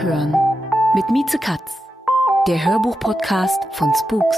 Abhören mit Mieze Katz, der Hörbuch-Podcast von Spooks.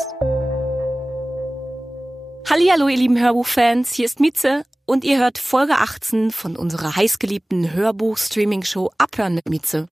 Hallihallo, ihr lieben Hörbuchfans, hier ist Mieze und ihr hört Folge 18 von unserer heißgeliebten Hörbuch-Streaming-Show Abhören mit Mieze.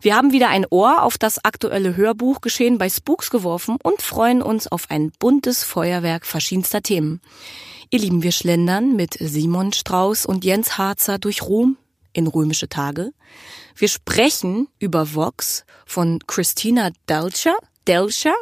Wir haben wieder ein Ohr auf das aktuelle Hörbuchgeschehen bei Spooks geworfen und freuen uns auf ein buntes Feuerwerk verschiedenster Themen. Ihr Lieben, wir schlendern mit Simon Strauß und Jens Harzer durch Rom in römische Tage. Wir sprechen über Vox von Christina Delcher, Delcher,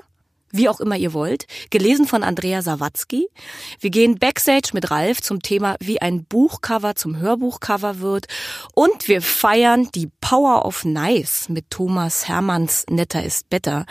wie auch immer ihr wollt, gelesen von Andrea Sawatzki. Wir gehen backstage mit Ralf zum Thema, wie ein Buchcover zum Hörbuchcover wird. Und wir feiern die Power of Nice mit Thomas Hermanns Netter ist Better.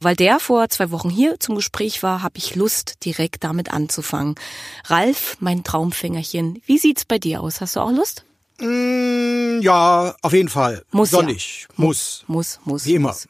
Weil der vor zwei Wochen hier zum Gespräch war, habe ich Lust, direkt damit anzufangen. Ralf, mein Traumfängerchen, wie sieht's bei dir aus? Hast du auch Lust? Mm, ja, auf jeden Fall. Muss Soll ja. Muss. Muss, muss. Wie immer. Muss.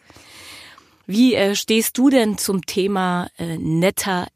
Wie äh, stehst du denn zum Thema äh, netter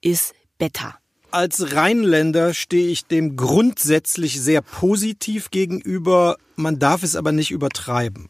ist better? Als Rheinländer stehe ich dem grundsätzlich sehr positiv gegenüber. Man darf es aber nicht übertreiben.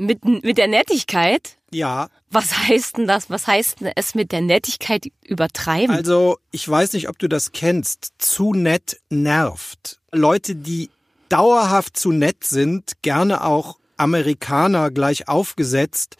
Mit, mit der Nettigkeit? Ja, Was heißt denn das? Was heißt denn es mit der Nettigkeit übertreiben? also ich weiß nicht, ob du das kennst. Zu nett nervt. Leute, die dauerhaft zu nett sind, gerne auch Amerikaner gleich aufgesetzt,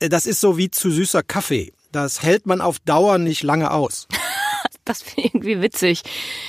äh, das ist so wie zu süßer Kaffee. Das hält man auf Dauer nicht lange aus. Das finde ich irgendwie witzig.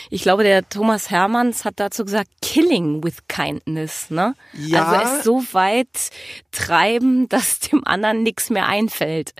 Ich glaube, der Thomas Hermanns hat dazu gesagt, killing with kindness, ne? Ja. Also es so weit treiben, dass dem anderen nichts mehr einfällt.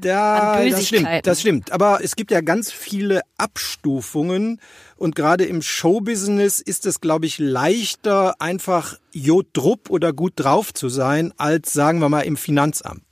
Da, An das stimmt, das stimmt. Aber es gibt ja ganz viele Abstufungen und gerade im Showbusiness ist es, glaube ich, leichter, einfach jodrupp oder gut drauf zu sein, als sagen wir mal im Finanzamt.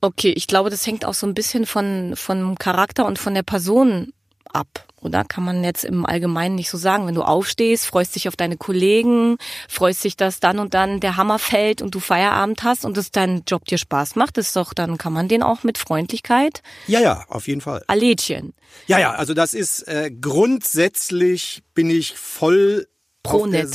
Okay, ich glaube, das hängt auch so ein bisschen von, vom Charakter und von der Person ab. Oder kann man jetzt im Allgemeinen nicht so sagen. Wenn du aufstehst, freust dich auf deine Kollegen, freust dich, dass dann und dann der Hammer fällt und du Feierabend hast und dass dein Job dir Spaß macht, ist doch, dann kann man den auch mit Freundlichkeit Ja, ja, auf jeden Fall. Allädchen. Ja, ja, also das ist äh, grundsätzlich bin ich voll Pro auf der nett.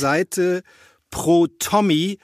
Seite pro Tommy,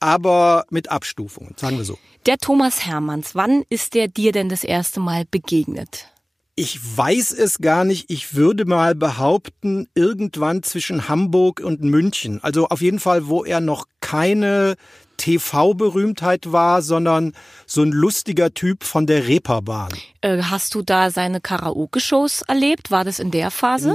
aber mit Abstufungen, sagen wir so. Der Thomas Hermanns, wann ist der dir denn das erste Mal begegnet? Ich weiß es gar nicht. Ich würde mal behaupten, irgendwann zwischen Hamburg und München. Also auf jeden Fall, wo er noch keine TV-Berühmtheit war, sondern so ein lustiger Typ von der Reeperbahn. Äh, hast du da seine Karaoke-Shows erlebt? War das in der Phase?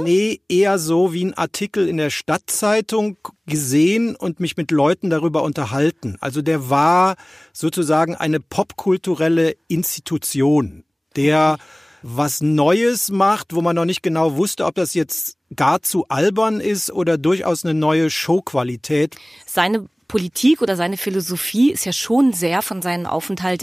Nee, eher so wie ein Artikel in der Stadtzeitung gesehen und mich mit Leuten darüber unterhalten. Also der war sozusagen eine popkulturelle Institution, der was Neues macht, wo man noch nicht genau wusste, ob das jetzt gar zu albern ist oder durchaus eine neue Showqualität. seine Politik oder seine Philosophie ist ja schon sehr von seinem Aufenthalt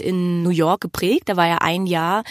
in New York geprägt. Er war ja ein Jahr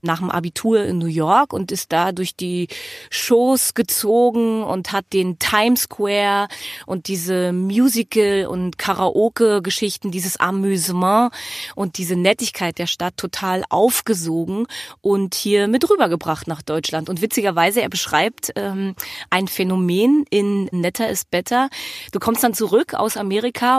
nach dem Abitur in New York und ist da durch die Shows gezogen und hat den Times Square und diese Musical- und Karaoke-Geschichten, dieses Amüsement und diese Nettigkeit der Stadt total aufgesogen und hier mit rübergebracht nach Deutschland. Und witzigerweise, er beschreibt ähm, ein Phänomen in Netter is Better. Du kommst dann zurück aus Amerika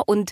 und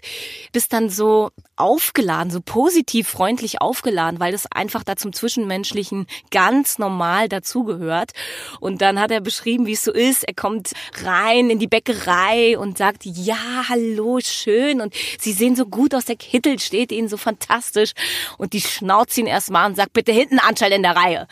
bist dann so aufgeladen, so positiv, freundlich aufgeladen, weil das einfach da zum Zwischenmenschlichen ganz normal dazugehört. Und dann hat er beschrieben, wie es so ist. Er kommt rein in die Bäckerei und sagt, ja, hallo, schön. Und sie sehen so gut aus, der Kittel steht ihnen so fantastisch. Und die schnauzt ihn erstmal und sagt, bitte hinten anstellen in der Reihe.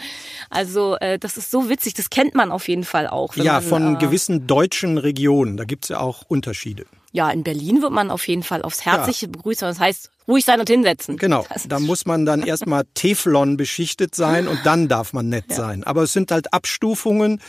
Also äh, das ist so witzig, das kennt man auf jeden Fall auch. Ja, man, von äh, gewissen deutschen Regionen, da gibt's ja auch Unterschiede. Ja, in Berlin wird man auf jeden Fall aufs Herzliche begrüßt. Das heißt, ruhig sein und hinsetzen. Genau, da muss man dann erstmal Teflon beschichtet sein und dann darf man nett ja. sein. Aber es sind halt Abstufungen.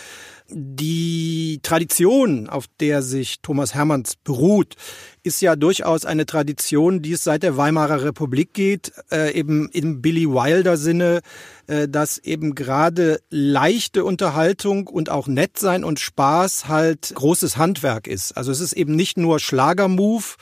Die Tradition, auf der sich Thomas Hermanns beruht, ist ja durchaus eine Tradition, die es seit der Weimarer Republik geht, äh, eben im Billy Wilder Sinne, äh, dass eben gerade leichte Unterhaltung und auch nett sein und Spaß halt großes Handwerk ist. Also es ist eben nicht nur Schlagermove,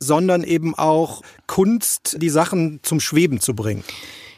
sondern eben auch Kunst, die Sachen zum Schweben zu bringen.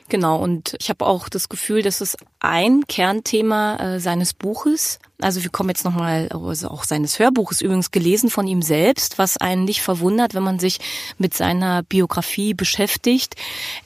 Genau, und ich habe auch das Gefühl, dass es ein Kernthema äh, seines Buches also wir kommen jetzt nochmal, also auch seines Hörbuches übrigens gelesen von ihm selbst, was einen nicht verwundert, wenn man sich mit seiner Biografie beschäftigt.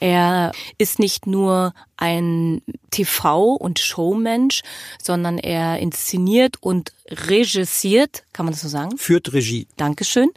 Er ist nicht nur ein TV- und Showmensch, sondern er inszeniert und regissiert, kann man das so sagen? Führt Regie. Dankeschön.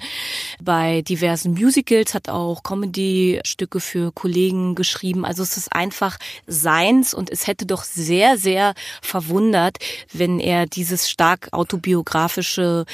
Bei diversen Musicals hat auch Comedy-Stücke für Kollegen geschrieben. Also es ist einfach seins und es hätte doch sehr, sehr verwundert, wenn er die dieses stark autobiografische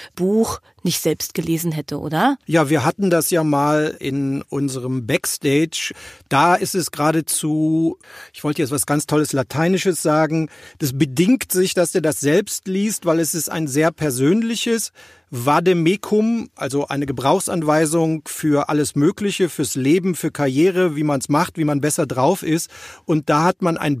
Buch nicht selbst gelesen hätte, oder? Ja, wir hatten das ja mal in unserem Backstage. Da ist es geradezu, ich wollte jetzt was ganz Tolles Lateinisches sagen, das bedingt sich, dass er das selbst liest, weil es ist ein sehr persönliches, Vademecum, also eine Gebrauchsanweisung für alles Mögliche, fürs Leben, für Karriere, wie man es macht, wie man besser drauf ist. Und da hat man ein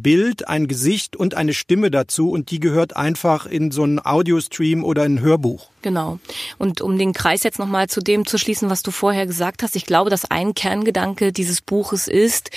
Bild, ein Gesicht und eine Stimme dazu und die gehört einfach in so einen Audiostream oder ein Hörbuch. Genau. Und um den Kreis jetzt nochmal zu dem zu schließen, was du vorher gesagt hast, ich glaube, dass ein Kerngedanke dieses Buches ist,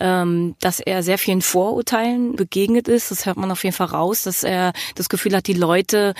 ähm, dass er sehr vielen Vorurteilen begegnet ist. Das hört man auf jeden Fall raus, dass er das Gefühl hat, die Leute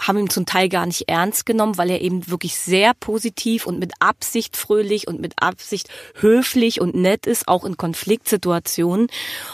haben ihn zum Teil gar nicht ernst genommen, weil er eben wirklich sehr positiv und mit Absicht fröhlich und mit Absicht höflich und nett ist, auch in Konfliktsituationen.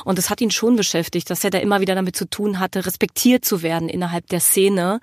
Und das hat ihn schon beschäftigt, dass er da immer wieder damit zu tun hatte, respektiert zu werden innerhalb der Szene,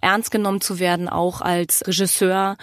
ernst genommen zu werden, auch als Regisseur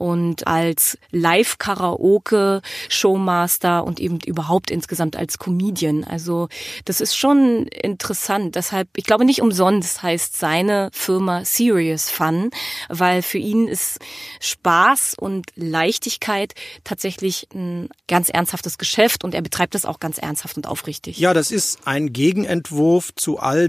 und als Live-Karaoke-Showmaster und eben überhaupt insgesamt als Comedian. Also das ist schon interessant. Deshalb, ich glaube nicht umsonst heißt seine Firma Serious Fun, weil für ihn ist Spaß und Leichtigkeit tatsächlich ein ganz ernsthaftes Geschäft und er betreibt das auch ganz ernsthaft und aufrichtig. Ja, das ist ein Gegenentwurf zu all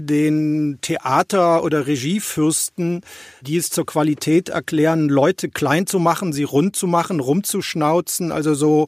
den Theater- oder Regiefürsten, die es zur Qualität erklären, Leute klein zu machen machen, sie rund zu machen, rumzuschnauzen, also so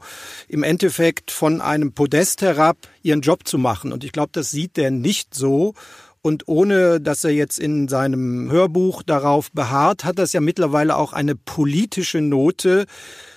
im Endeffekt von einem Podest herab ihren Job zu machen. Und ich glaube, das sieht der nicht so. Und ohne dass er jetzt in seinem Hörbuch darauf beharrt, hat das ja mittlerweile auch eine politische Note.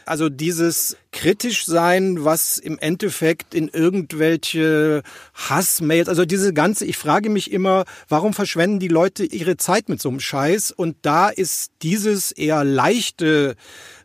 Also dieses kritisch sein, was im Endeffekt in irgendwelche Hassmails, also diese ganze, ich frage mich immer, warum verschwenden die Leute ihre Zeit mit so einem Scheiß? Und da ist dieses eher leichte,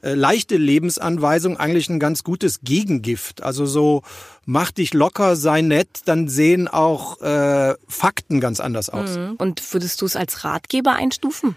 äh, leichte Lebensanweisung eigentlich ein ganz gutes Gegengift. Also so, mach dich locker, sei nett, dann sehen auch äh, Fakten ganz anders aus. Mhm. Und würdest du es als Ratgeber einstufen?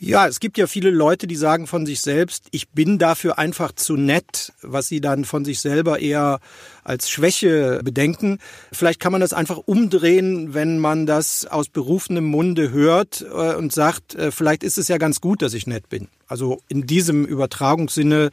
Ja, es gibt ja viele Leute, die sagen von sich selbst, ich bin dafür einfach zu nett, was sie dann von sich selber eher als Schwäche bedenken. Vielleicht kann man das einfach umdrehen, wenn man das aus berufenem Munde hört äh, und sagt, äh, vielleicht ist es ja ganz gut, dass ich nett bin. Also in diesem Übertragungssinne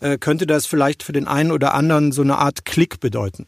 äh, könnte das vielleicht für den einen oder anderen so eine Art Klick bedeuten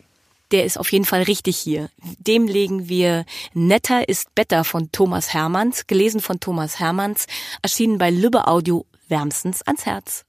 der ist auf jeden Fall richtig hier. Dem legen wir Netter ist Better von Thomas Hermanns, gelesen von Thomas Hermanns, erschienen bei Lübbe Audio wärmstens ans Herz.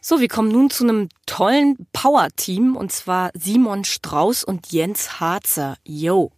So, wir kommen nun zu einem tollen Power-Team und zwar Simon Strauß und Jens Harzer. Yo.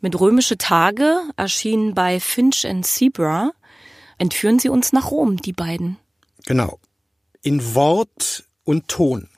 Mit Römische Tage erschienen bei Finch and Zebra. Entführen sie uns nach Rom, die beiden. Genau. In Wort und Ton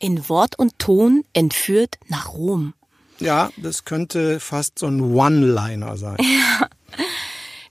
in Wort und Ton entführt nach Rom. Ja, das könnte fast so ein One-Liner sein. Ja.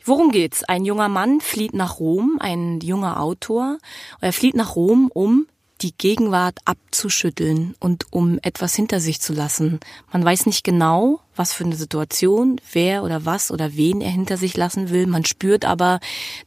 Worum geht's? Ein junger Mann flieht nach Rom, ein junger Autor. Er flieht nach Rom, um die Gegenwart abzuschütteln und um etwas hinter sich zu lassen. Man weiß nicht genau, was für eine Situation, wer oder was oder wen er hinter sich lassen will. Man spürt aber,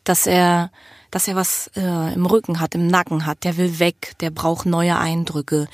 dass er dass er was äh, im Rücken hat, im Nacken hat. Der will weg, der braucht neue Eindrücke.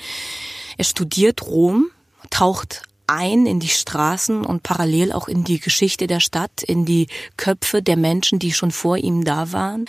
Er studiert Rom, taucht ein in die Straßen und parallel auch in die Geschichte der Stadt, in die Köpfe der Menschen, die schon vor ihm da waren.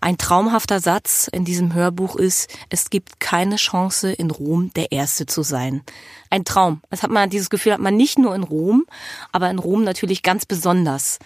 Ein traumhafter Satz in diesem Hörbuch ist, es gibt keine Chance in Rom der Erste zu sein. Ein Traum. Das hat man, dieses Gefühl hat man nicht nur in Rom, aber in Rom natürlich ganz besonders.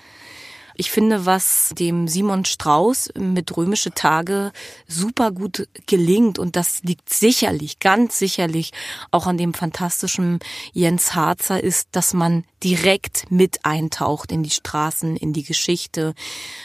Ich finde, was dem Simon Strauß mit Römische Tage super gut gelingt und das liegt sicherlich, ganz sicherlich auch an dem fantastischen Jens Harzer ist, dass man direkt mit eintaucht in die Straßen, in die Geschichte.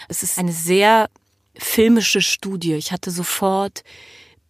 Es ist eine sehr filmische Studie. Ich hatte sofort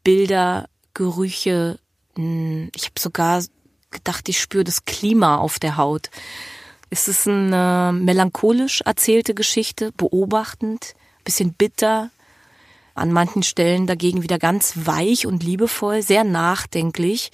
Bilder, Gerüche. Hm, ich habe sogar gedacht, ich spüre das Klima auf der Haut. Es ist eine melancholisch erzählte Geschichte, beobachtend, bisschen bitter, an manchen Stellen dagegen wieder ganz weich und liebevoll, sehr nachdenklich.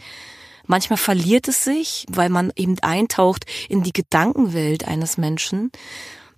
Manchmal verliert es sich, weil man eben eintaucht in die Gedankenwelt eines Menschen.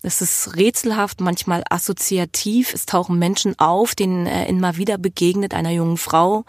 Es ist rätselhaft, manchmal assoziativ. Es tauchen Menschen auf, denen er immer wieder begegnet, einer jungen Frau,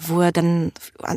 wo er dann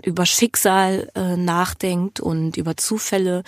über Schicksal äh, nachdenkt und über Zufälle.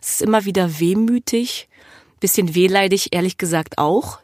Es ist immer wieder wehmütig, bisschen wehleidig, ehrlich gesagt auch.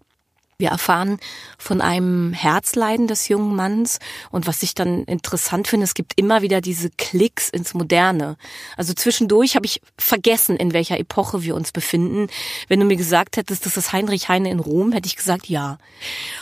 Wir erfahren von einem Herzleiden des jungen Manns und was ich dann interessant finde, es gibt immer wieder diese Klicks ins Moderne. Also zwischendurch habe ich vergessen, in welcher Epoche wir uns befinden. Wenn du mir gesagt hättest, das ist Heinrich Heine in Rom, hätte ich gesagt ja.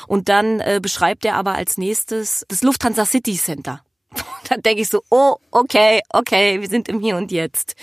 Und dann äh, beschreibt er aber als nächstes das Lufthansa City Center. dann denke ich so, oh, okay, okay, wir sind im Hier und Jetzt.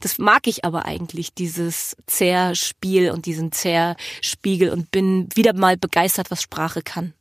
Das mag ich aber eigentlich, dieses Zerspiel und diesen Zerspiegel und bin wieder mal begeistert, was Sprache kann.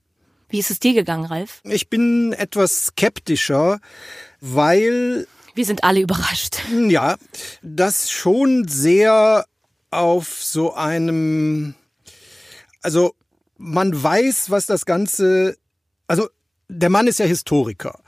Wie ist es dir gegangen, Ralf? Ich bin etwas skeptischer, weil. Wir sind alle überrascht. Ja, das schon sehr auf so einem. Also, man weiß, was das Ganze. Also, der Mann ist ja Historiker.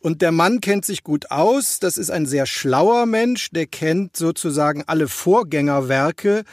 Und der Mann kennt sich gut aus. Das ist ein sehr schlauer Mensch. Der kennt sozusagen alle Vorgängerwerke.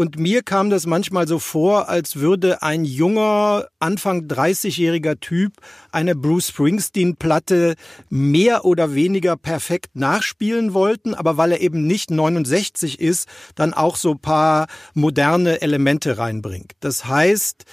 Und mir kam das manchmal so vor, als würde ein junger, Anfang 30-jähriger Typ eine Bruce Springsteen-Platte mehr oder weniger perfekt nachspielen wollten, aber weil er eben nicht 69 ist, dann auch so paar moderne Elemente reinbringt. Das heißt,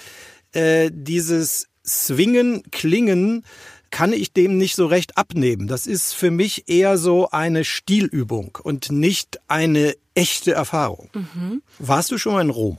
äh, dieses Swingen, Klingen, kann ich dem nicht so recht abnehmen. Das ist für mich eher so eine Stilübung und nicht eine echte Erfahrung. Mhm. Warst du schon mal in Rom?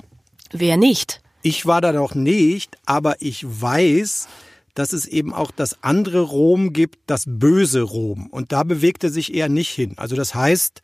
Wer nicht? Ich war da noch nicht, aber ich weiß, dass es eben auch das andere Rom gibt, das böse Rom. Und da bewegt er sich eher nicht hin. Also das heißt,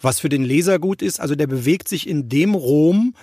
was für den Leser gut ist, also der bewegt sich in dem Rom,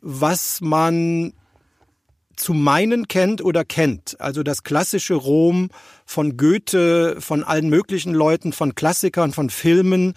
was man zu meinen kennt oder kennt. Also das klassische Rom von Goethe, von allen möglichen Leuten, von Klassikern, von Filmen.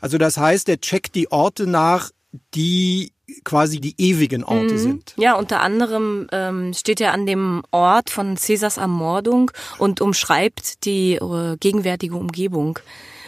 Also das heißt, er checkt die Orte nach, die quasi die ewigen Orte mhm. sind. Ja, unter anderem ähm, steht er an dem Ort von Caesars Ermordung und umschreibt die äh, gegenwärtige Umgebung.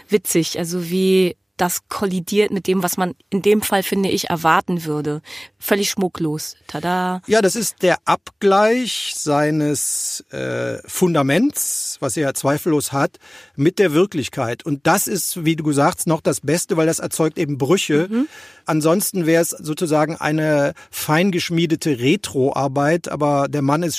Witzig, also wie das kollidiert mit dem, was man in dem Fall, finde ich, erwarten würde. Völlig schmucklos. Tada. Ja, das ist der Abgleich seines äh, Fundaments, was er zweifellos hat, mit der Wirklichkeit. Und das ist, wie du sagst, noch das Beste, weil das erzeugt eben Brüche. Mhm. Ansonsten wäre es sozusagen eine feingeschmiedete Retro-Arbeit, aber der Mann ist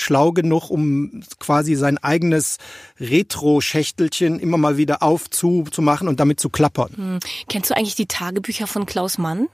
schlau genug, um quasi sein eigenes Retro-Schächtelchen immer mal wieder aufzumachen und damit zu klappern. Mhm. Kennst du eigentlich die Tagebücher von Klaus Mann?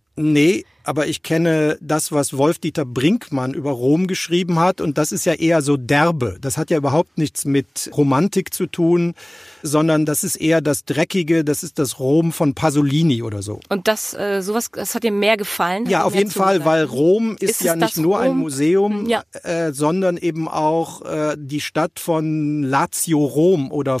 Nee, aber ich kenne das, was Wolf-Dieter Brinkmann über Rom geschrieben hat. Und das ist ja eher so derbe. Das hat ja überhaupt nichts mit Romantik zu tun, sondern das ist eher das Dreckige, das ist das Rom von Pasolini oder so. Und das, äh, sowas, das hat dir mehr gefallen? Ja, auf jeden Fall, weil Rom ist, ist ja nicht nur Rom? ein Museum, ja. äh, sondern eben auch äh, die Stadt von Lazio Rom oder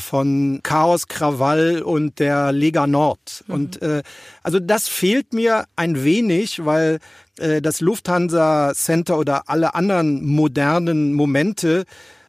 von Chaos Krawall und der Lega Nord. Mhm. Und äh, also das fehlt mir ein wenig, weil weil äh, das Lufthansa Center oder alle anderen modernen Momente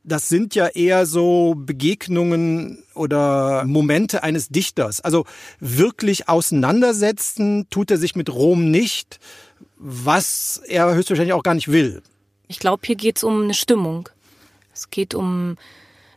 das sind ja eher so Begegnungen oder Momente eines Dichters. Also wirklich auseinandersetzen tut er sich mit Rom nicht, was er höchstwahrscheinlich auch gar nicht will. Ich glaube, hier geht es um eine Stimmung. Es geht um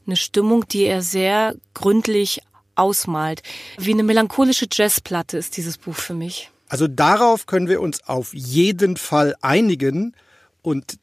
eine Stimmung, die er sehr gründlich ausmalt. Wie eine melancholische Jazzplatte ist dieses Buch für mich. Also darauf können wir uns auf jeden Fall einigen. Und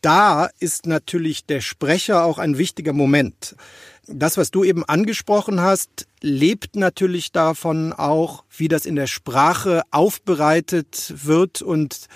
da ist natürlich der Sprecher auch ein wichtiger Moment. Das, was du eben angesprochen hast, lebt natürlich davon auch, wie das in der Sprache aufbereitet wird. Und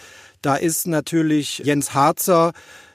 da ist natürlich Jens Harzer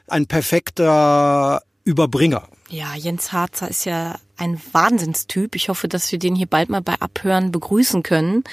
ein perfekter Überbringer. Ja, Jens Harzer ist ja ein Wahnsinnstyp. Ich hoffe, dass wir den hier bald mal bei Abhören begrüßen können.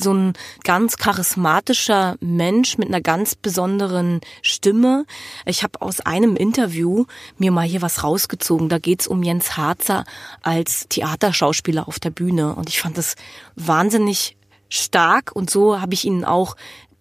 So ein ganz charismatischer Mensch mit einer ganz besonderen Stimme. Ich habe aus einem Interview mir mal hier was rausgezogen. Da geht's um Jens Harzer als Theaterschauspieler auf der Bühne. Und ich fand das wahnsinnig stark und so habe ich ihn auch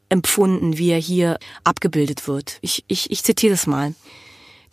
empfunden, wie er hier abgebildet wird. Ich, ich, ich zitiere das mal.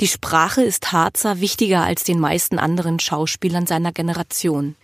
Die Sprache ist Harzer wichtiger als den meisten anderen Schauspielern seiner Generation.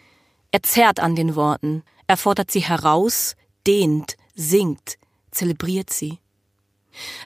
Er zerrt an den Worten, er fordert sie heraus, dehnt, singt, zelebriert sie.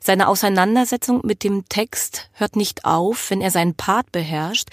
Seine Auseinandersetzung mit dem Text hört nicht auf, wenn er seinen Part beherrscht.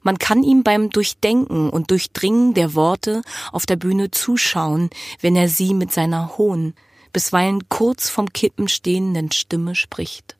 Man kann ihm beim Durchdenken und Durchdringen der Worte auf der Bühne zuschauen, wenn er sie mit seiner hohen, bisweilen kurz vom Kippen stehenden Stimme spricht.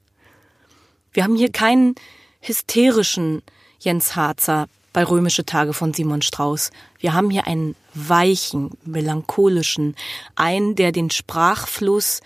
Wir haben hier keinen hysterischen Jens Harzer bei Römische Tage von Simon Strauß. Wir haben hier einen weichen, melancholischen, einen, der den Sprachfluss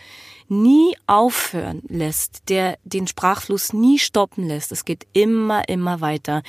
nie aufhören lässt, der den Sprachfluss nie stoppen lässt. Es geht immer, immer weiter.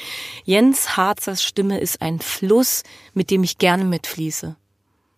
Jens Harzers Stimme ist ein Fluss, mit dem ich gerne mitfließe.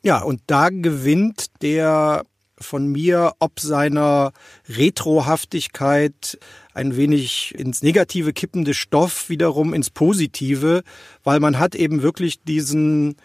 Ja, und da gewinnt der von mir ob seiner Retrohaftigkeit ein wenig ins Negative kippende Stoff wiederum ins Positive, weil man hat eben wirklich diesen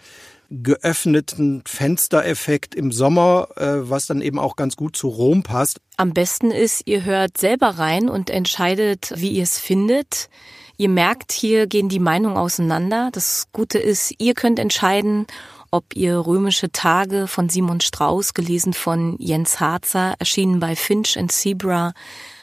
geöffneten Fenstereffekt im Sommer, äh, was dann eben auch ganz gut zu Rom passt. Am besten ist, ihr hört selber rein und entscheidet, wie ihr es findet. Ihr merkt, hier gehen die Meinungen auseinander. Das Gute ist, ihr könnt entscheiden, ob ihr Römische Tage von Simon Strauß, gelesen von Jens Harzer, erschienen bei Finch and Zebra,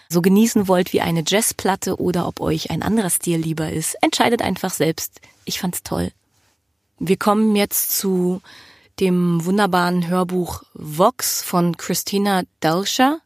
so genießen wollt wie eine Jazzplatte oder ob euch ein anderer Stil lieber ist. Entscheidet einfach selbst. Ich fand's toll. Wir kommen jetzt zu dem wunderbaren Hörbuch Vox von Christina Delscher,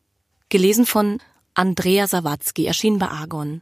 gelesen von Andrea Sawatzki, erschienen bei Argon.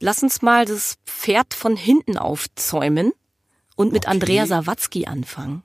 Lass uns mal das Pferd von hinten aufzäumen und mit okay. Andrea Sawatzki anfangen.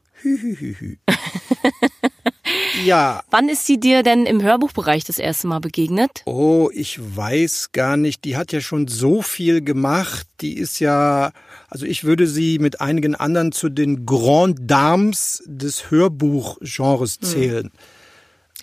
ja. Wann ist sie dir denn im Hörbuchbereich das erste Mal begegnet? Oh, ich weiß gar nicht. Die hat ja schon so viel gemacht. Die ist ja, also ich würde sie mit einigen anderen zu den Grand Dames des Hörbuchgenres hm. zählen. Hm.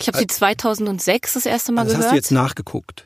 Ich habe sie 2006 das erste Mal also das gehört. Hast du jetzt nachgeguckt?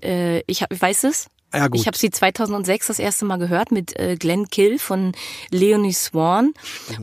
Äh, ich, hab, ich weiß es. Ja, gut. Ich habe sie 2006 das erste Mal gehört mit äh, Glenn Kill von Leonie Swan.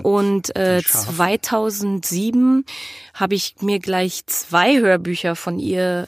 Und äh, 2007 habe ich mir gleich zwei Hörbücher von ihr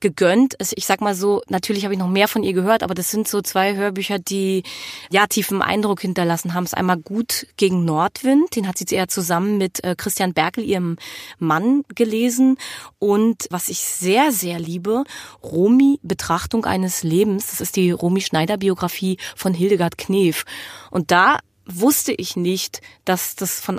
gegönnt. Ich sag mal so, natürlich habe ich noch mehr von ihr gehört, aber das sind so zwei Hörbücher, die ja tiefen Eindruck hinterlassen haben. Es einmal gut gegen Nordwind, den hat sie eher zusammen mit äh, Christian Berkel, ihrem Mann, gelesen. Und was ich sehr, sehr liebe, Romy Betrachtung eines Lebens. Das ist die Romy Schneider Biografie von Hildegard Knef. Und da wusste ich nicht, dass das von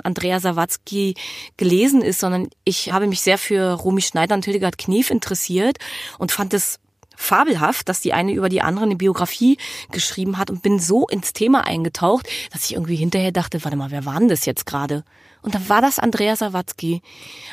Andrea Sawatzki gelesen ist, sondern ich habe mich sehr für Romy Schneider und Hildegard Knief interessiert und fand es fabelhaft, dass die eine über die andere eine Biografie geschrieben hat und bin so ins Thema eingetaucht, dass ich irgendwie hinterher dachte, warte mal, wer war denn das jetzt gerade? Und dann war das Andrea Sawatzki.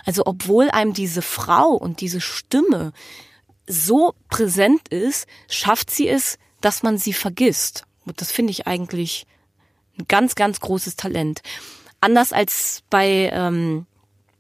Also obwohl einem diese Frau und diese Stimme so präsent ist, schafft sie es, dass man sie vergisst. Und das finde ich eigentlich ganz, ganz großes Talent. Anders als bei, ähm,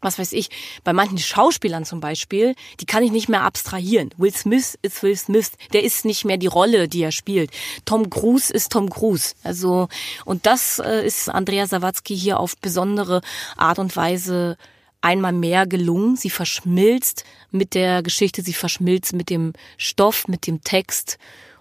was weiß ich, bei manchen Schauspielern zum Beispiel, die kann ich nicht mehr abstrahieren. Will Smith ist Will Smith, der ist nicht mehr die Rolle, die er spielt. Tom Cruise ist Tom Cruise. Also, und das äh, ist Andrea Sawatzki hier auf besondere Art und Weise einmal mehr gelungen. Sie verschmilzt mit der Geschichte, sie verschmilzt mit dem Stoff, mit dem Text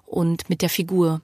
und mit der Figur.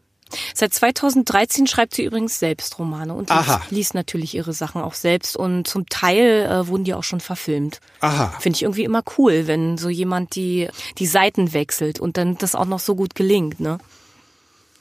Seit 2013 schreibt sie übrigens selbst Romane und liest, liest, natürlich ihre Sachen auch selbst und zum Teil äh, wurden die auch schon verfilmt. Aha. Finde ich irgendwie immer cool, wenn so jemand die, die Seiten wechselt und dann das auch noch so gut gelingt, ne?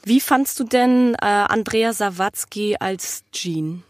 Wie fandst du denn äh, Andrea Sawatzki als Jean?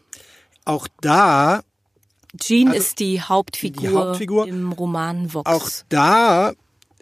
Auch da Jean also, ist die Hauptfigur, die Hauptfigur im Roman Vox. Auch da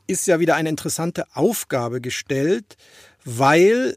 ist ja wieder eine interessante Aufgabe gestellt, weil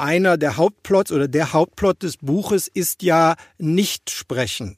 einer der Hauptplots oder der Hauptplot des Buches ist ja nicht sprechen.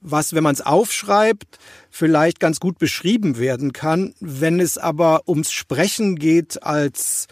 Was, wenn man es aufschreibt, vielleicht ganz gut beschrieben werden kann. Wenn es aber ums Sprechen geht als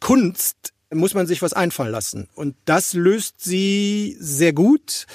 Kunst, muss man sich was einfallen lassen. Und das löst sie sehr gut.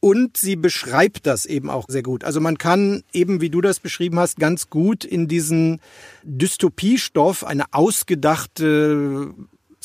Und sie beschreibt das eben auch sehr gut. Also man kann eben, wie du das beschrieben hast, ganz gut in diesen Dystopiestoff, eine ausgedachte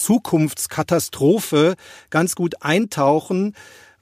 Zukunftskatastrophe ganz gut eintauchen.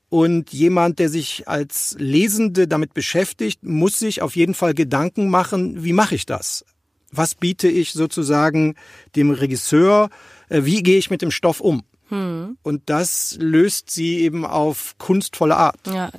Und jemand, der sich als Lesende damit beschäftigt, muss sich auf jeden Fall Gedanken machen, wie mache ich das? Was biete ich sozusagen dem Regisseur? Äh, wie gehe ich mit dem Stoff um? Hm. Und das löst sie eben auf kunstvolle Art. Ja,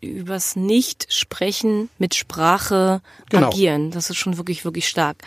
übers Nicht-Sprechen mit Sprache genau. agieren. Das ist schon wirklich, wirklich stark.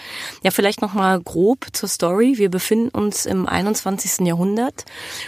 Ja, vielleicht nochmal grob zur Story. Wir befinden uns im 21. Jahrhundert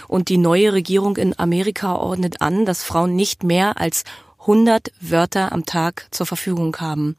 und die neue Regierung in Amerika ordnet an, dass Frauen nicht mehr als 100 Wörter am Tag zur Verfügung haben.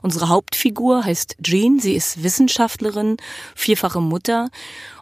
Unsere Hauptfigur heißt Jean. Sie ist Wissenschaftlerin, vierfache Mutter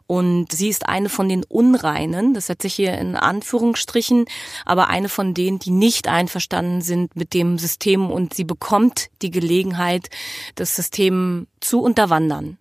und sie ist eine von den Unreinen, das setze ich hier in Anführungsstrichen, aber eine von denen, die nicht einverstanden sind mit dem System und sie bekommt die Gelegenheit, das System zu unterwandern.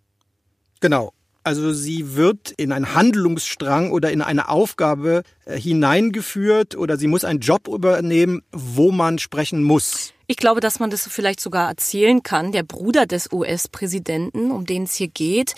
Genau. Also sie wird in einen Handlungsstrang oder in eine Aufgabe äh, hineingeführt oder sie muss einen Job übernehmen, wo man sprechen muss. Ich glaube, dass man das vielleicht sogar erzählen kann. Der Bruder des US-Präsidenten, um den es hier geht,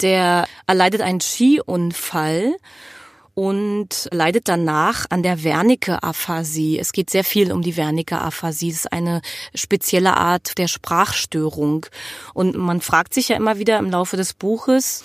der erleidet einen Skiunfall und leidet danach an der Wernicke-Aphasie. Es geht sehr viel um die Wernicke-Aphasie. Das ist eine spezielle Art der Sprachstörung. Und man fragt sich ja immer wieder im Laufe des Buches,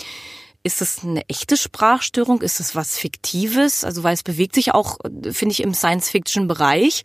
ist das eine echte Sprachstörung? Ist es was Fiktives? Also weil es bewegt sich auch, finde ich, im Science-Fiction-Bereich.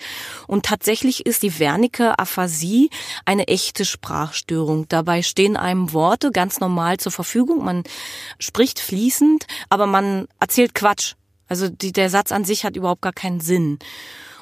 Und tatsächlich ist die Wernicke-Aphasie eine echte Sprachstörung. Dabei stehen einem Worte ganz normal zur Verfügung. Man spricht fließend, aber man erzählt Quatsch. Also die, der Satz an sich hat überhaupt gar keinen Sinn.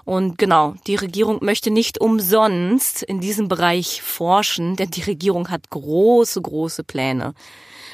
Und genau, die Regierung möchte nicht umsonst in diesem Bereich forschen, denn die Regierung hat große, große Pläne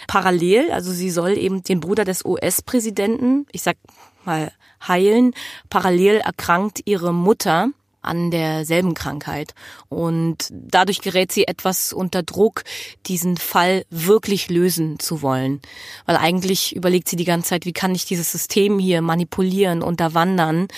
parallel, also sie soll eben den Bruder des US-Präsidenten, ich sag mal, heilen. Parallel erkrankt ihre Mutter an derselben Krankheit. Und dadurch gerät sie etwas unter Druck, diesen Fall wirklich lösen zu wollen. Weil eigentlich überlegt sie die ganze Zeit, wie kann ich dieses System hier manipulieren, unterwandern.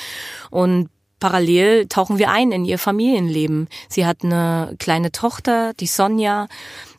Und parallel tauchen wir ein in ihr Familienleben. Sie hat eine kleine Tochter, die Sonja.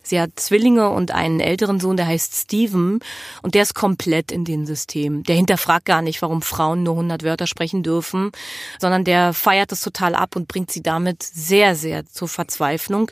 Sie hat Zwillinge und einen älteren Sohn, der heißt Steven und der ist komplett in den System. Der hinterfragt gar nicht, warum Frauen nur 100 Wörter sprechen dürfen, sondern der feiert es total ab und bringt sie damit sehr, sehr zur Verzweiflung.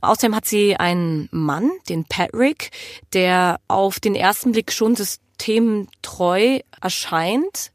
Außerdem hat sie einen Mann, den Patrick, der auf den ersten Blick schon systemtreu erscheint.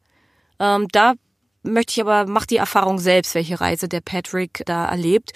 Ähm, da möchte ich aber, mach die Erfahrung selbst, welche Reise der Patrick da erlebt.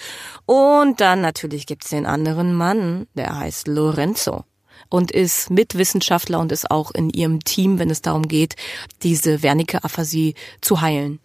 Und dann natürlich gibt's den anderen Mann, der heißt Lorenzo und ist Mitwissenschaftler und ist auch in ihrem Team, wenn es darum geht, diese Wernicke-Aphasie zu heilen.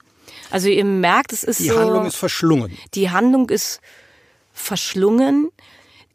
Also ihr merkt, es ist Die so, Handlung ist verschlungen. Die Handlung ist verschlungen.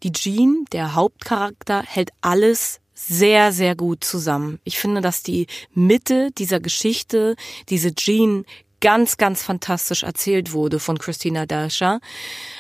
Die Jean, der Hauptcharakter, hält alles sehr, sehr gut zusammen. Ich finde, dass die Mitte dieser Geschichte, diese Jean ganz, ganz fantastisch erzählt wurde von Christina Dasha.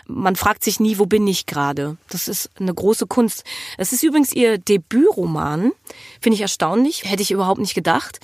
Man fragt sich nie, wo bin ich gerade? Das ist eine große Kunst. Es ist übrigens ihr Debütroman. Finde ich erstaunlich. Hätte ich überhaupt nicht gedacht.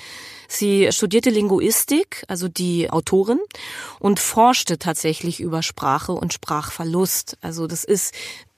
Sie studierte Linguistik, also die Autorin, und forschte tatsächlich über Sprache und Sprachverlust. Also das ist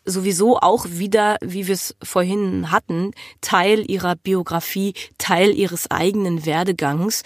sowieso auch wieder, wie wir es vorhin hatten, Teil ihrer Biografie, Teil ihres eigenen Werdegangs.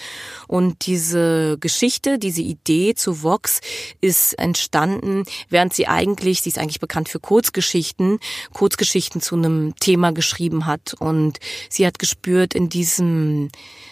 Und diese Geschichte, diese Idee zu Vox ist entstanden, während sie eigentlich, sie ist eigentlich bekannt für Kurzgeschichten, Kurzgeschichten zu einem Thema geschrieben hat. Und sie hat gespürt, in diesem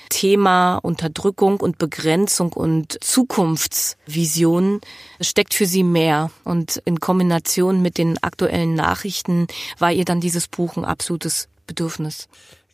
Thema Unterdrückung und Begrenzung und Zukunftsvision steckt für sie mehr. Und in Kombination mit den aktuellen Nachrichten war ihr dann dieses Buch ein absolutes Bedürfnis.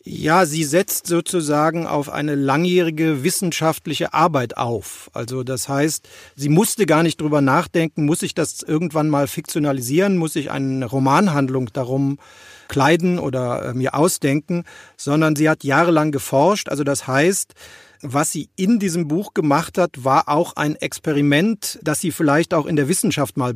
Ja, sie setzt sozusagen auf eine langjährige wissenschaftliche Arbeit auf. Also das heißt, sie musste gar nicht drüber nachdenken, muss ich das irgendwann mal fiktionalisieren, muss ich eine Romanhandlung darum kleiden oder äh, mir ausdenken, sondern sie hat jahrelang geforscht. Also das heißt, was sie in diesem Buch gemacht hat, war auch ein Experiment, das sie vielleicht auch in der Wissenschaft mal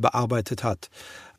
bearbeitet hat.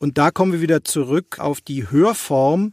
Und da kommen wir wieder zurück auf die Hörform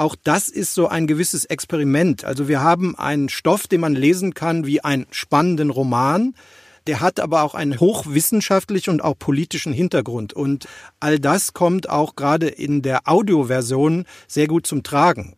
auch das ist so ein gewisses Experiment. Also wir haben einen Stoff, den man lesen kann wie einen spannenden Roman. Der hat aber auch einen hochwissenschaftlichen und auch politischen Hintergrund. Und all das kommt auch gerade in der Audioversion sehr gut zum Tragen.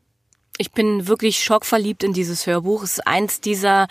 Ich bin wirklich schockverliebt in dieses Hörbuch. Es ist eins dieser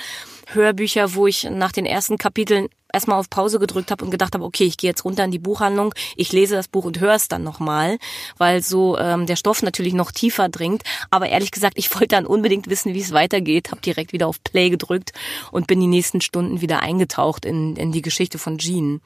Hörbücher, wo ich nach den ersten Kapiteln erstmal auf Pause gedrückt habe und gedacht habe, okay, ich gehe jetzt runter in die Buchhandlung, ich lese das Buch und höre es dann nochmal, weil so ähm, der Stoff natürlich noch tiefer dringt. Aber ehrlich gesagt, ich wollte dann unbedingt wissen, wie es weitergeht, habe direkt wieder auf Play gedrückt und bin die nächsten Stunden wieder eingetaucht in, in die Geschichte von Jean.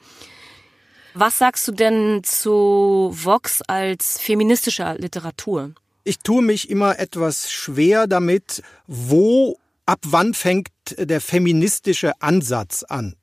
Was sagst du denn zu Vox als feministischer Literatur? Ich tue mich immer etwas schwer damit, wo ab wann fängt der feministische Ansatz an?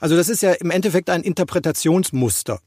Also das ist ja im Endeffekt ein Interpretationsmuster.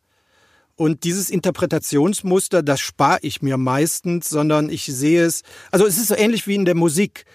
Und dieses Interpretationsmuster, das spare ich mir meistens, sondern ich sehe es, also es ist so ähnlich wie in der Musik.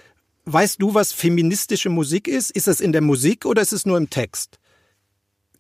Weißt du, was feministische Musik ist? Ist es in der Musik oder ist es nur im Text?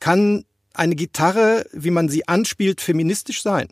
Kann eine Gitarre, wie man sie anspielt, feministisch sein?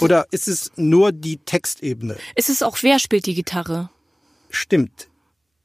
Oder ist es nur die Textebene? Ist es auch, wer spielt die Gitarre? Stimmt.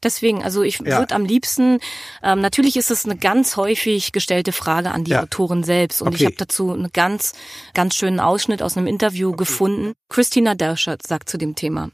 Deswegen, also ich ja. würde am liebsten, ähm, natürlich ist es eine ganz häufig gestellte Frage an die ja. Autorin selbst. Und okay. ich habe dazu einen ganz, ganz schönen Ausschnitt aus einem Interview okay. gefunden. Christina Derschert sagt zu dem Thema.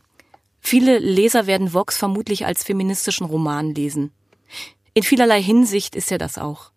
Viele Leser werden Vox vermutlich als feministischen Roman lesen. In vielerlei Hinsicht ist er das auch.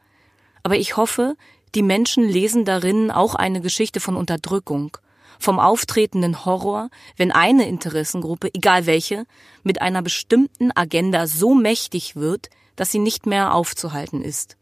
Aber ich hoffe, die Menschen lesen darin auch eine Geschichte von Unterdrückung, vom auftretenden Horror, wenn eine Interessengruppe, egal welche, mit einer bestimmten Agenda so mächtig wird, dass sie nicht mehr aufzuhalten ist.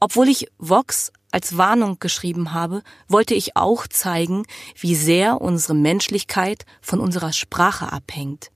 Obwohl ich Vox als Warnung geschrieben habe, wollte ich auch zeigen, wie sehr unsere Menschlichkeit von unserer Sprache abhängt.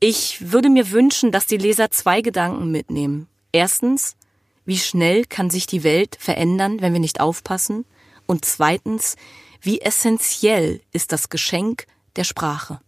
Ich würde mir wünschen, dass die Leser zwei Gedanken mitnehmen. Erstens, wie schnell kann sich die Welt verändern, wenn wir nicht aufpassen? Und zweitens, wie essentiell ist das Geschenk der Sprache?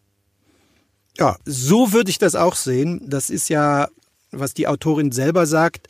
Ja, so würde ich das auch sehen. Das ist ja, was die Autorin selber sagt,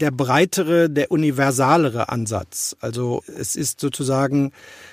der breitere, der universalere Ansatz. Also es ist sozusagen,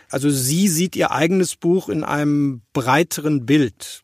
also sie sieht ihr eigenes Buch in einem breiteren Bild.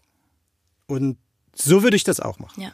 Und so würde ich das auch machen. Ja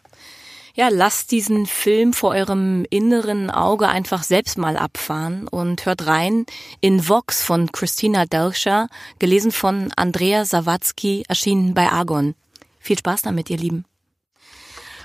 ja, lasst diesen Film vor eurem inneren Auge einfach selbst mal abfahren und hört rein in Vox von Christina Delscher, gelesen von Andrea Sawatzki, erschienen bei Argon. Viel Spaß damit, ihr Lieben.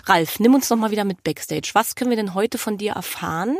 Ralf, nimm uns doch mal wieder mit Backstage. Was können wir denn heute von dir erfahren?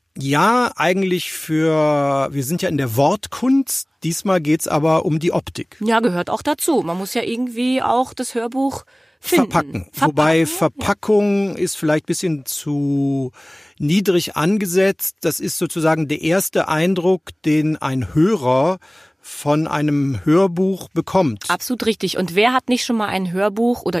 Ja, eigentlich für, wir sind ja in der Wortkunst. Diesmal geht's aber um die Optik. Ja, gehört auch dazu. Man muss ja irgendwie auch das Hörbuch Finden. Verpacken. Verpacken. Wobei Verpackung ja. ist vielleicht bisschen zu niedrig angesetzt. Das ist sozusagen der erste Eindruck, den ein Hörer von einem Hörbuch bekommt. Absolut richtig. Und wer hat nicht schon mal ein Hörbuch oder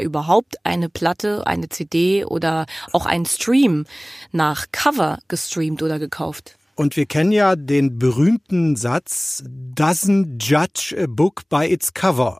überhaupt eine Platte, eine CD oder auch einen Stream nach Cover gestreamt oder gekauft? Und wir kennen ja den berühmten Satz, doesn't judge a book by its cover.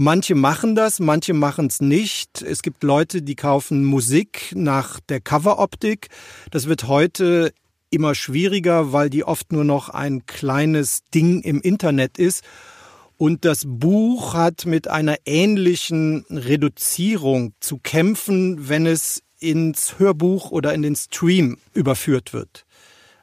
Manche machen das, manche machen es nicht. Es gibt Leute, die kaufen Musik nach der Coveroptik. Das wird heute immer schwieriger, weil die oft nur noch ein kleines Ding im Internet ist. Und das Buch hat mit einer ähnlichen Reduzierung zu kämpfen, wenn es ins Hörbuch oder in den Stream überführt wird.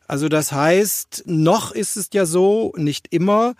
Also das heißt, noch ist es ja so, nicht immer,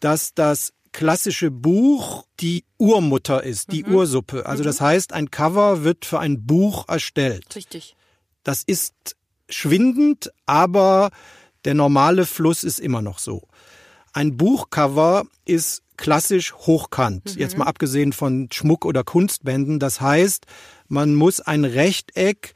dass das klassische Buch die Urmutter ist, die mhm. Ursuppe. Also mhm. das heißt, ein Cover wird für ein Buch erstellt. Richtig. Das ist schwindend, aber der normale Fluss ist immer noch so. Ein Buchcover ist klassisch hochkant, mhm. jetzt mal abgesehen von Schmuck- oder Kunstbänden. Das heißt, man muss ein Rechteck,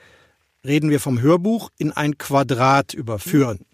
reden wir vom Hörbuch, in ein Quadrat überführen.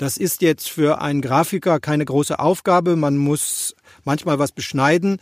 Das ist jetzt für einen Grafiker keine große Aufgabe. Man muss manchmal was beschneiden.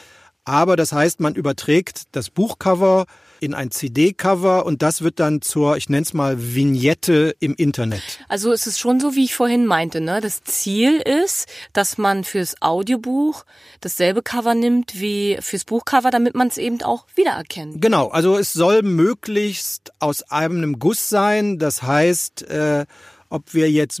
Aber das heißt, man überträgt das Buchcover in ein CD-Cover und das wird dann zur, ich nenne es mal, Vignette im Internet. Also es ist schon so, wie ich vorhin meinte, ne? Das Ziel ist, dass man fürs Audiobuch dasselbe Cover nimmt wie fürs Buchcover, damit man es eben auch wiedererkennt. Genau, also es soll möglichst aus einem Guss sein. Das heißt, äh, ob wir jetzt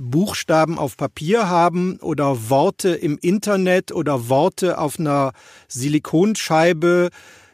Buchstaben auf Papier haben oder Worte im Internet oder Worte auf einer Silikonscheibe,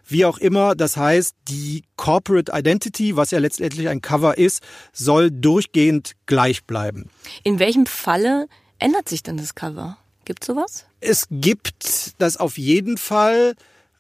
wie auch immer. Das heißt, die Corporate Identity, was ja letztendlich ein Cover ist, soll durchgehend gleich bleiben. In welchem Falle ändert sich denn das Cover? Gibt sowas? Es gibt das auf jeden Fall.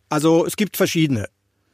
Also es gibt verschiedene.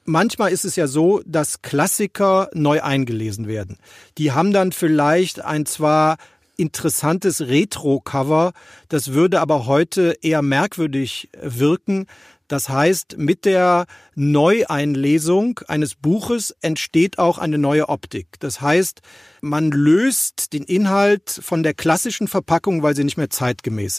Manchmal ist es ja so, dass Klassiker neu eingelesen werden. Die haben dann vielleicht ein zwar interessantes Retro-Cover, das würde aber heute eher merkwürdig wirken. Das heißt, mit der Neueinlesung eines Buches entsteht auch eine neue Optik. Das heißt, man löst den Inhalt von der klassischen Verpackung, weil sie nicht mehr zeitgemäß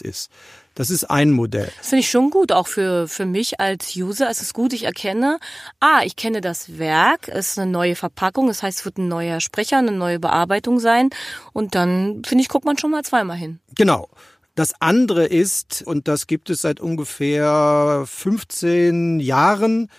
ist. Das ist ein Modell. Das finde ich schon gut, auch für, für mich als User. Es ist gut, ich erkenne, ah, ich kenne das Werk, es ist eine neue Verpackung, das heißt, es wird ein neuer Sprecher, eine neue Bearbeitung sein. Und dann, finde ich, guckt man schon mal zweimal hin. Genau. Das andere ist, und das gibt es seit ungefähr 15 Jahren,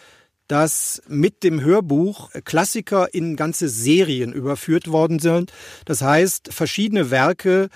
dass mit dem Hörbuch Klassiker in ganze Serien überführt worden sind. Das heißt, verschiedene Werke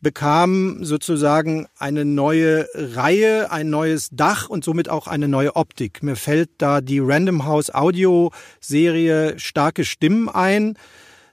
bekam sozusagen eine neue Reihe, ein neues Dach und somit auch eine neue Optik. Mir fällt da die Random House Audio Serie Starke Stimmen ein,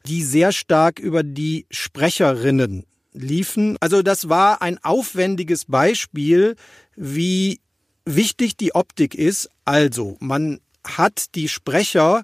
die sehr stark über die Sprecherinnen liefen. Also das war ein aufwendiges Beispiel, wie wichtig die Optik ist. Also man hat die Sprecher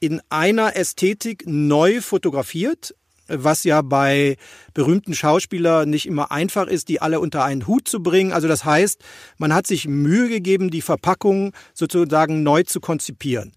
in einer Ästhetik neu fotografiert, was ja bei berühmten Schauspielern nicht immer einfach ist, die alle unter einen Hut zu bringen. Also das heißt, man hat sich Mühe gegeben, die Verpackung sozusagen neu zu konzipieren.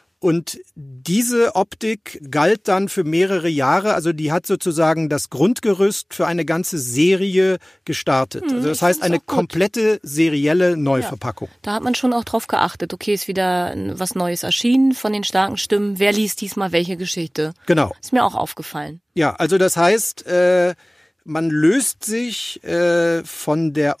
Und diese Optik galt dann für mehrere Jahre. Also die hat sozusagen das Grundgerüst für eine ganze Serie gestartet. Hm, also das heißt eine komplette serielle Neuverpackung. Ja, da hat man schon auch drauf geachtet. Okay, ist wieder was Neues erschienen von den starken Stimmen. Wer liest diesmal welche Geschichte? Genau. Ist mir auch aufgefallen. Ja, also das heißt, äh, man löst sich äh, von der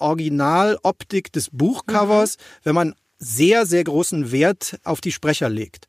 Originaloptik des Buchcovers, mhm. wenn man sehr, sehr großen Wert auf die Sprecher legt.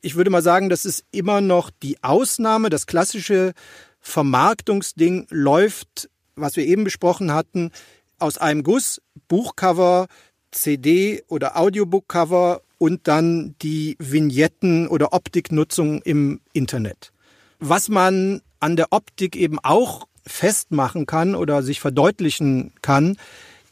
Ich würde mal sagen, das ist immer noch die Ausnahme. Das klassische Vermarktungsding läuft, was wir eben besprochen hatten, aus einem Guss, Buchcover, CD oder Audiobookcover und dann die Vignetten oder Optiknutzung im Internet. Was man an der Optik eben auch festmachen kann oder sich verdeutlichen kann,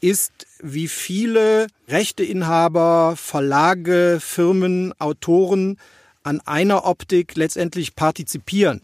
ist, wie viele Rechteinhaber, Verlage, Firmen, Autoren an einer Optik letztendlich partizipieren.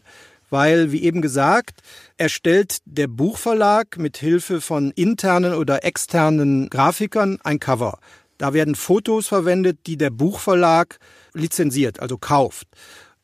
Weil, wie eben gesagt, erstellt der Buchverlag mit Hilfe von internen oder externen Grafikern ein Cover. Da werden Fotos verwendet, die der Buchverlag lizenziert, also kauft.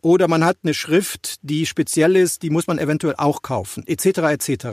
Oder man hat eine Schrift, die speziell ist, die muss man eventuell auch kaufen, etc. etc.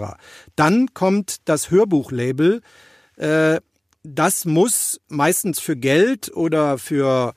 Dann kommt das Hörbuchlabel, das muss meistens für Geld oder für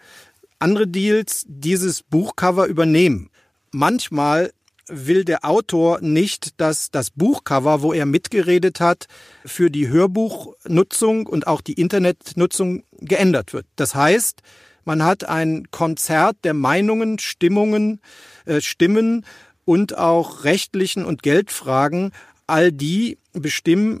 andere Deals dieses Buchcover übernehmen. Manchmal will der Autor nicht, dass das Buchcover, wo er mitgeredet hat, für die Hörbuchnutzung und auch die Internetnutzung geändert wird. Das heißt, man hat ein Konzert der Meinungen, Stimmungen, äh, Stimmen und auch rechtlichen und Geldfragen all die bestimmen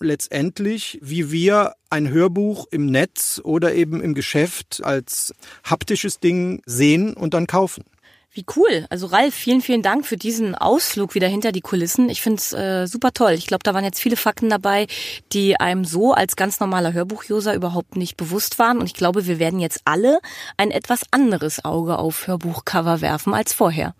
letztendlich, wie wir ein Hörbuch im Netz oder eben im Geschäft als haptisches Ding sehen und dann kaufen. Wie cool. Also Ralf, vielen, vielen Dank für diesen Ausflug wieder hinter die Kulissen. Ich finde es äh, super toll. Ich glaube, da waren jetzt viele Fakten dabei, die einem so als ganz normaler Hörbuchuser überhaupt nicht bewusst waren. Und ich glaube, wir werden jetzt alle ein etwas anderes Auge auf Hörbuchcover werfen als vorher.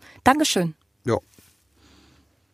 Dankeschön.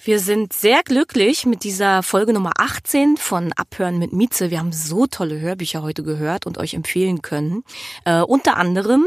Wir sind sehr glücklich mit dieser Folge Nummer 18 von Abhören mit Mieze. Wir haben so tolle Hörbücher heute gehört und euch empfehlen können. Äh, unter anderem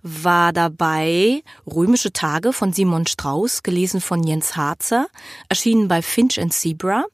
war dabei Römische Tage von Simon Strauß, gelesen von Jens Harzer, erschienen bei Finch and Zebra.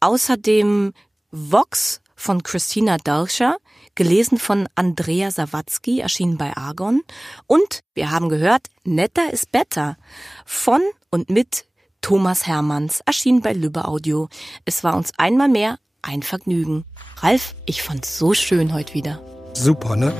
Außerdem Vox von Christina Dalscher, gelesen von Andrea Sawatzki, erschienen bei Argon. Und wir haben gehört, Netter ist better von und mit Thomas Hermanns, erschienen bei Lübbe Audio. Es war uns einmal mehr ein Vergnügen. Ralf, ich fand's so schön heute wieder. Super, ne?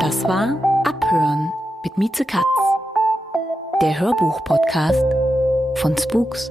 Das war Abhören mit Mieze Katz. Der Hörbuch-Podcast von Spooks.